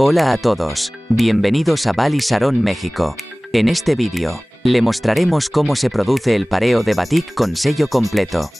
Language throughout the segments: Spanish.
Hola a todos, bienvenidos a Bali Sarón México. En este vídeo, le mostraremos cómo se produce el pareo de batik con sello completo.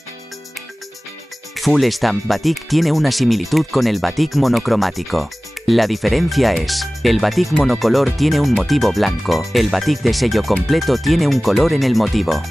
Full Stamp Batik tiene una similitud con el batik monocromático. La diferencia es, el batik monocolor tiene un motivo blanco, el batik de sello completo tiene un color en el motivo.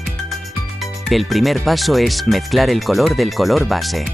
El primer paso es mezclar el color del color base.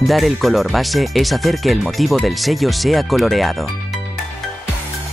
Dar el color base es hacer que el motivo del sello sea coloreado.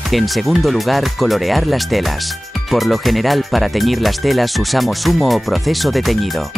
En segundo lugar, colorear las telas. Por lo general, para teñir las telas usamos humo o proceso de teñido.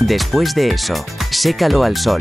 Después de eso, sécalo al sol.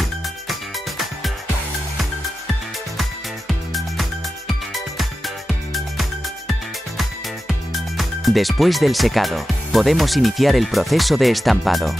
Después del secado, podemos iniciar el proceso de estampado.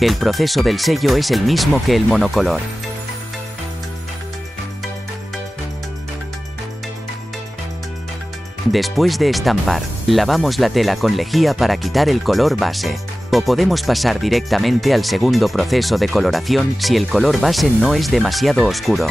El proceso del sello es el mismo que el monocolor. Después de estampar, lavamos la tela con lejía para quitar el color base. O podemos pasar directamente al segundo proceso de coloración si el color base no es demasiado oscuro.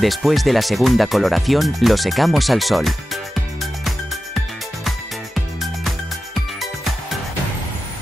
Después de la segunda coloración, lo secamos al sol.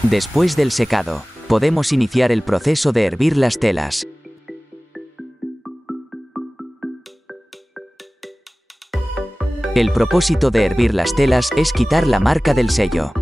Después del secado, podemos iniciar el proceso de hervir las telas. El propósito de hervir las telas es quitar la marca del sello.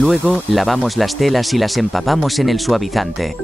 Luego, lavamos las telas y las empapamos en el suavizante.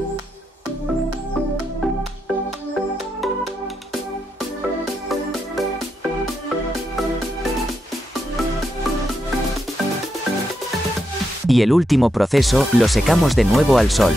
Y el último proceso, lo secamos de nuevo al sol.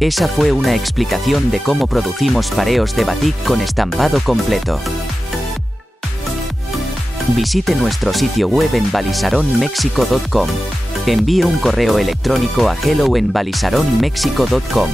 Esa fue una explicación de cómo producimos pareos de batik con estampado completo. Visite nuestro sitio web en balisaronmexico.com. Envíe un correo electrónico a hello en balisaronmexico.com.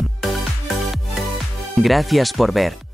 Gracias por ver.